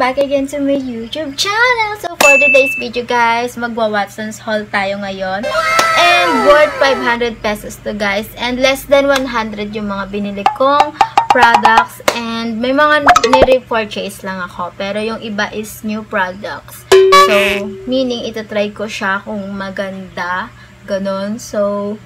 back again to my YouTube channel. So, for today's video, guys, magwa-Watson's haul tayo ngayon. And worth 500 pesos to, guys. And less than 100 yung mga binili kong products. And may mga nire-purchase lang ako. Pero yung iba is new products. So, meaning, itatry ko siya kung maganda. Ganon. So,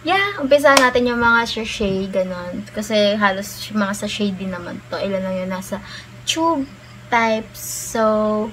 Yeah, umpisa natin yung mga sachet, ganun. Kasi halos mga sachet din naman to. Ilan lang yun nasa tube types. So,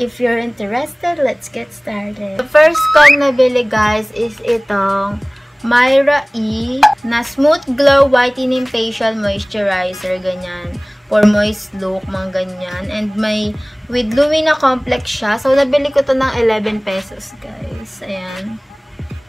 if you're interested, let's get started. The first kong nabili guys is itong Myra E na Smooth Glow Whitening Facial Moisturizer, ganyan. For moist look, mga ganyan. And may with Lumina Complex siya. So, nabili ko to ng 11 pesos, guys. Ayan.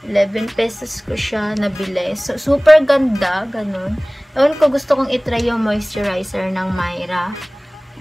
11 pesos ko siya nabili. So, super ganda, ganun. Ewan ko, gusto kong itry yung moisturizer ng Myra.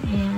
Ayan.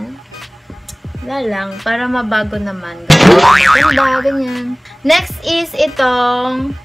Wala lang, para mabago naman. Ganda, ganyan. Next is itong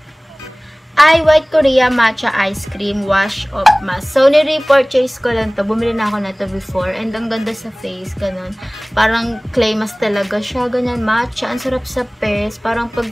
I White Korea Matcha Ice Cream Wash Off Mask. So, nire-purchase ko lang to. Bumili na ako na to before. And ang ganda sa face, ganun. Parang clay mask talaga siya. Ganyan, matcha. Ang sarap sa face. Parang pag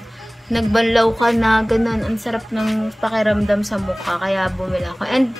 nagbanlaw ka na, ganun. Ang sarap ng pakiramdam sa mukha. Kaya bumili ako. And,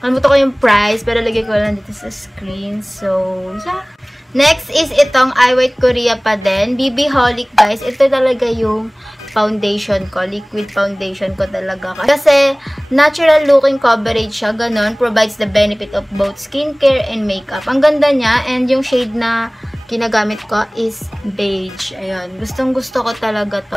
kalimutan ko yung price, pero lagay ko lang dito sa screen. So, yeah. Next is itong I White Korea pa din. BB Holic, guys. Ito talaga yung foundation ko. Liquid foundation ko talaga. Kasi, natural looking coverage siya. Ganon. Provides the benefit of both skincare and makeup. Ang ganda niya. And yung shade na ginagamit ko is beige. Ayan. Gustong gusto ko talaga to.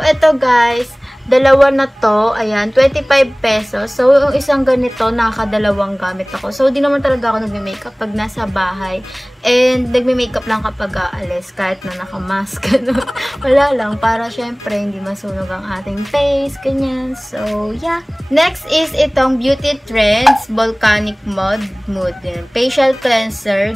Ito guys, dalawa na to. Ayan, 25 pesos. So, yung isang ganito, nakakadalawang gamit ako. So, di naman talaga ako nagme-makeup pag nasa bahay. And, nagme-makeup lang kapag aalis. Kahit na naka-mask. Wala lang. Para syempre, hindi masunog ang ating face. Ganyan. So, yeah. Next is itong Beauty Trends Volcanic Mod Mood. Facial Cleanser.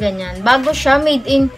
Ganyan. Bago siya, made in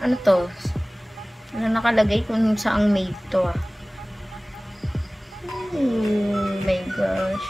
ano to? Ano nakalagay kung saang made to ah. Oh my gosh.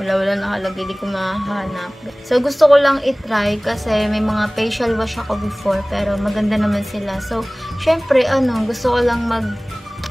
Wala-wala nakalagay. Di ko mahanap. So, gusto ko lang itry kasi may mga facial wash ako before pero maganda naman sila. So, syempre, ano, gusto ko lang mag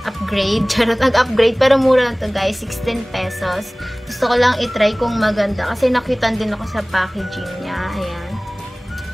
upgrade. Charot, nag-upgrade. Pero mura lang to guys. 16 pesos. Gusto ko lang itry kung maganda. Kasi nakitan din ako sa packaging niya. Ayan.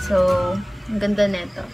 So, ang ganda neto.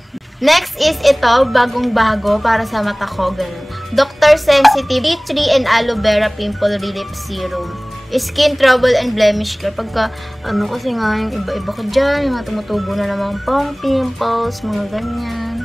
Next is ito, bagong-bago para sa mata ko. Ganun. Dr. Sensitive D3 and Aloe Vera Pimple Relief Serum. Skin Trouble and Blemish Care. Pagka, ano kasi nga, yung iba-iba ko dyan, yung mga tumutubo na naman pang pimples, mga ganyan.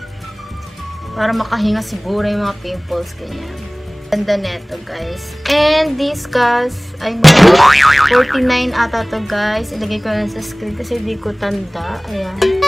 Para makahinga siguro yung mga pimples, ganyan. Ganda neto, guys. And this guys, ay 49 ata to, guys. Ilagay ko lang sa screen kasi hindi ko tanda. Ayan.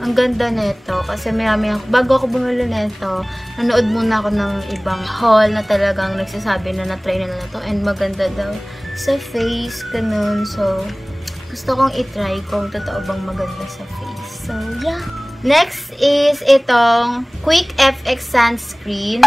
Ang ganda neto. Kasi marami ako, bago ako bumili neto, nanood muna ako ng ibang haul na talagang nagsasabi na na-try na na to. And maganda daw sa face, ganun. So, gusto kong itry kung totoo bang maganda sa face. So, yeah. Next is itong Quick FX Sunscreen.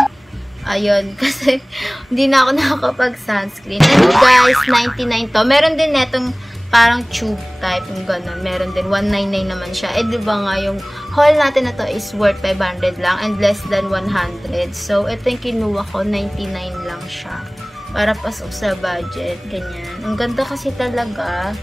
Ayun, kasi hindi na ako nakakapag-sunscreen. And guys, 99 to. Meron din netong parang tube type, yung ganun. Meron din, 199 naman siya. Eh, di ba nga, yung haul natin na to is worth 500 lang and less than 100. So, ito yung kinuha ko, 99 lang siya. Para pasok sa budget, ganyan. Ang ganda kasi talaga.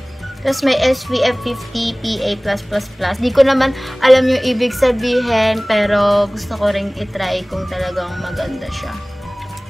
Tapos may SPF 50 PA+++. Di ko naman alam yung ibig sabihin, pero gusto ko rin itry kung talagang maganda siya.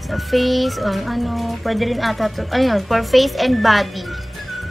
Sa face, on ano, pwede rin ata to, ayun, for face and body.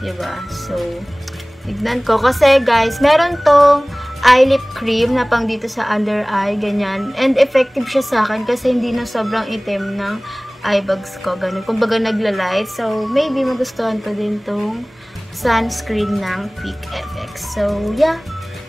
Diba? So, tignan ko. Kasi guys, meron tong eye lip cream na pang dito sa under eye, ganyan. And effective siya sa akin kasi hindi na sobrang itim ng eye bags ko. Ganun. Kumbaga nagla-light. So, maybe magustuhan ko din tong sunscreen ng Peak FX. So, yeah.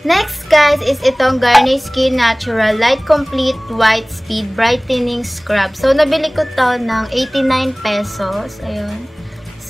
Next, guys, is itong Garnier Skin Natural Light Complete White Speed Brightening Scrub. So, nabili ko to ng 89 pesos. Ayun.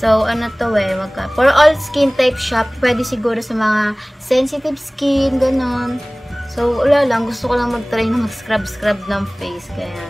So, ano to eh, magka. For all skin type shop, pwede siguro sa mga sensitive skin, ganon. So, wala lang. Gusto ko lang mag-try na mag-scrub-scrub ng face. Kaya,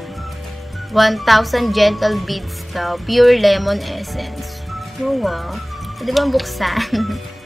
1,000 Gentle Beads daw. Pure Lemon Essence. Oh, wow. Pwede bang buksan?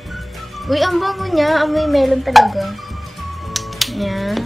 Uy, ang bango niya. Amoy melon talaga. Yan.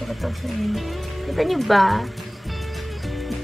to sa inyo. Kita niyo ba?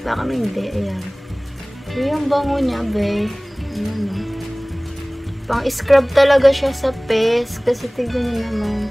Baka kami hindi. Ayan. So, yung bango niya, be. Ayan, no? Pang scrub talaga siya sa face. Kasi tignan niyo naman.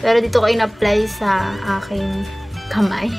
Pero dito ko in-apply sa aking kamay.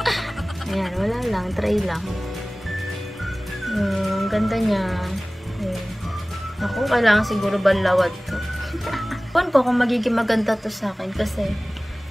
Ayan, wala lang. Try lang. Ayan, ganda niya. Ayan. Ako, kailangan siguro balawad to. Ewan ko kung magiging maganda to sa akin kasi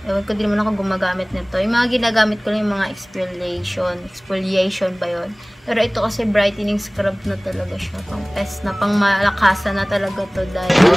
ewan ko din naman ako gumagamit nito. Yung mga ginagamit ko lang yung mga exfoliation. Exfoliation ba yun? Pero ito kasi brightening scrub na talaga siya. Pang test na, pang malakasan na talaga to dahil.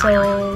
So,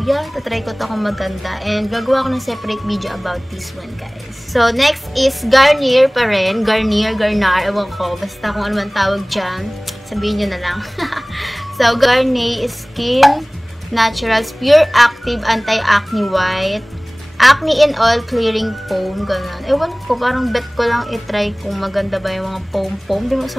yeah, tatry ko to kung maganda. And gagawa ko ng separate video about this one, guys. So, next is Garnier pa rin. Garnier, Garnier, ewan ko. Basta kung ano man tawag dyan, sabihin nyo na lang. so, Garnier Skin Naturals Pure Active Anti-Acne White Acne in All Clearing Foam, ganun. Ewan ko, parang bet ko lang itry kung maganda ba yung mga foam-foam. Di mo so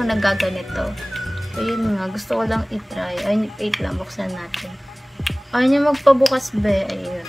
nagaganito. So, yun nga. Gusto ko lang itry. Ay, wait lang. Buksan natin. Ayaw niya magpabukas ba? Ayun.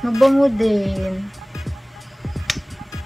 Mabango din.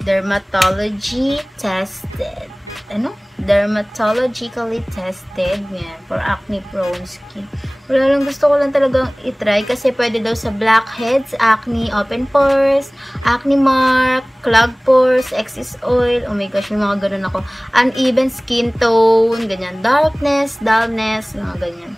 Dermatology tested. Ano? Dermatologically tested. Yan. For acne-prone skin. Wala lang, gusto ko lang talagang itry kasi pwede daw sa blackheads, acne, open pores, acne mark, clogged pores, excess oil, oh my gosh, may mga ganun ako. Uneven skin tone, ganyan, darkness, dullness, mga ganyan.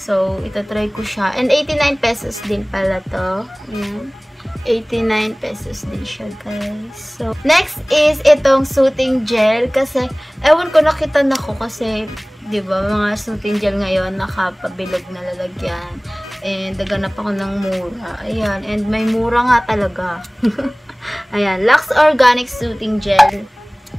So, ito try ko siya. And 89 pesos din pala to. Ayan. 89 pesos din siya, guys. So, next is itong soothing gel. Kasi, ewan ko, nakita na ko kasi 'di ba? Mga soothing gel ngayon nakapabilog na lalagyan. And naganap ako ng mura. Ayan, and may mura nga talaga. Ayan, Lux Organic Soothing Gel.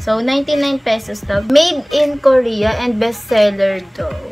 So 99 pesos to. Made in Korea and bestseller daw.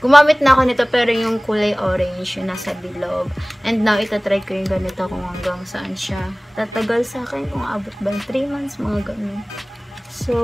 Gumamit na ako nito pero yung kulay orange yung nasa bilog. And now, itatry ko yung ganito kung hanggang saan siya. Tatagal sa akin kung abot ba 3 months, mga ganun. So,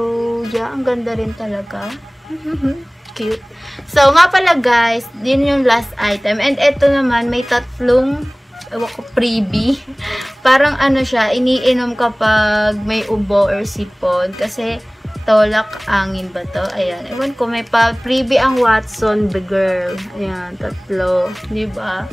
yeah, ang ganda rin talaga. cute. So, nga pala guys, din yung last item. And ito naman, may tatlong ewan ko, freebie. Parang ano siya, iniinom kapag may ubo or sipon. Kasi, tolak angin ba to? Ayan. Ewan ko, may pa freebie ang Watson the girl. Ayan, tatlo. Diba?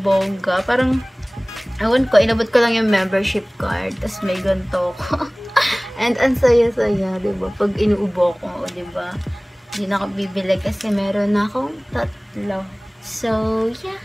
Bongga. Parang, ewan ko, inabot ko lang yung membership card. Tapos may ganito ko. And ang saya-saya, diba? Pag inuubo ko, diba? Hindi na ako bibili kasi meron na akong tatlo. So, yeah.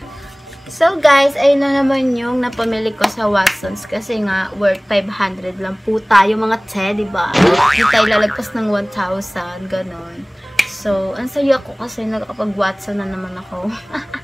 So, guys, ayun na naman yung napamili ko sa Watsons kasi nga, worth 500 lang po tayo mga te, diba? Hindi tayo ng 1,000, ganon. So, ang saya ko kasi nakakapag-Watson na naman ako.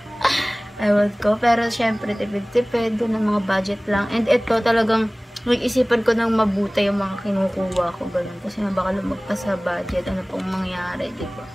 Ewan ko. Pero, syempre, tipid-tipid. Doon mga budget lang. And ito talagang nag-isipan ko nang mabuti yung mga kinukuha ko, ganun. Kasi na baka lumagpas sa budget, ano pong mangyari, di ba?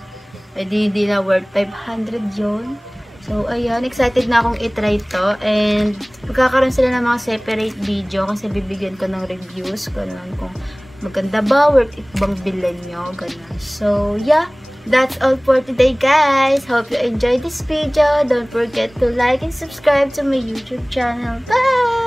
Eh, di, di na worth 500 yon So, ayan, excited na akong itry to. And, magkakaroon sila ng mga separate video kasi bibigyan ko ng reviews, ganun, kung maganda ba, worth it bang bilhin nyo, ganun. So, yeah. That's all for today, guys. Hope you enjoyed this video. Don't forget to like and subscribe to my YouTube channel. Bye!